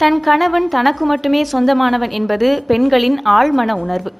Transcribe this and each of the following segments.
தன் கணவன் தனக்கு மட்டுமே சொந்தமானவன் என்பது பெண்களின் ஆழ்மன உணர்வு.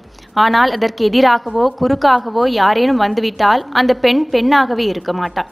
ஆனால் அதற்கு எதிராகவோ குறுக்காகவோ யாரேனும் வந்துவிட்டால் அந்த பெண் பெண்ணாகவே இருக்க மாட்டாள்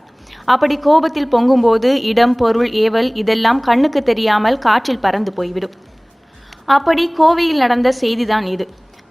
அப்படி கோபத்தில் பொங்கும்போது இடம் பொருள் ஏவல் இதெல்லாம் கண்ணுக்கு தெரியாமல் காற்றில் பறந்து போய்விடும். அப்படி கோவையில் நடந்த செய்திதான் இது.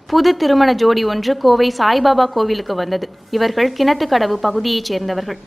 புது திருமண ஜோடி ஒன்று கோவை சாய்பாபா கோவிலுக்கு வந்தது. இவர்கள் கிணத்துக்கடவு பகுதியைச் சேர்ந்தவர்கள்.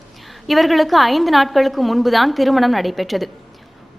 இவர்களுக்கு ஐந்து நாட்களுக்கு முன்புதான் திருமணம் நடைபெற்றது.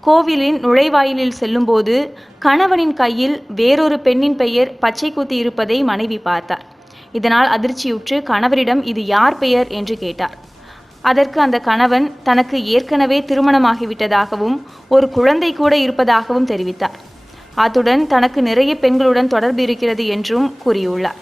கோவிலின் நுழைவாயிலில் செல்லும்போது கணவனின் கையில் வேறொரு பெண்ணின் பெயர் பச்சை குத்தி இருப்பதை மனைவி பார்த்தார். இதனால் அதிர்ச்சியுற்று கணவரிடம் இது யார் பெயர் என்று கேட்டார். அதற்கு அந்த கணவன் தனக்கு ஏற்கனவே திருமணமாகிவிட்டதாகவும் ஒரு குழந்தை கூட இருப்பதாகவும் தெரிவித்தார். அத்துடன் தனக்கு நிறைய பெண்களுடன் தொடர்பு இருக்கிறது என்றும் கூறியுள்ளார்.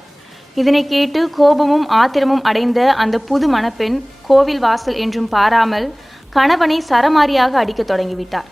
இதனை கேட்டு கோபமும் ஆத்திரமும் அடைந்த அந்த புது மணப்பெண் கோவில் வாசல் என்றும் பாராமல் கணவனை சரமாரியாக அடிக்கத் தொடங்கிவிட்டார்.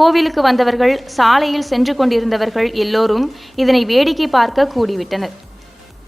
கோவிலுக்கு வந்தவர்கள் சாலையில் சென்று கொண்டிருந்தவர்கள் எல்லோரும் இதனை வேடிக்கை பார்க்க கூடிவிட்டனர்.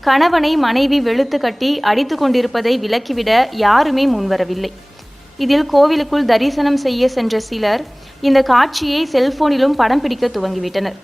கணவனை மனைவி வெளுத்து கட்டி அடித்து கொண்டிருப்பதை விலக்கிவிட யாருமே முன்வரவில்லை. இதில் கோவிலுக்குள் தரிசனம் செய்ய சென்ற சிலர் இந்த காட்சியை செல்போனிலும் படம் பிடிக்க துவங்கிவிட்டனர்.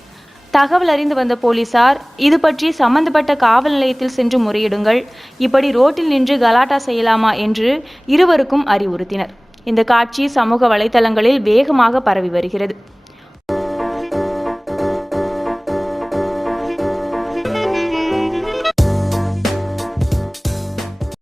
தகவல் அறிந்து வந்த போலீசார் இது பற்றி சம்பந்தப்பட்ட காவல் நிலையத்தில் சென்று முறையிடுங்கள். இப்படி ரோட்டில் நின்று கலாட்டா செய்யலாமா? என்று இருவருக்கும் அறிவுறுத்தினர். இந்த காட்சி சமூக வலைதளங்களில் வேகமாக பரவி வருகிறது.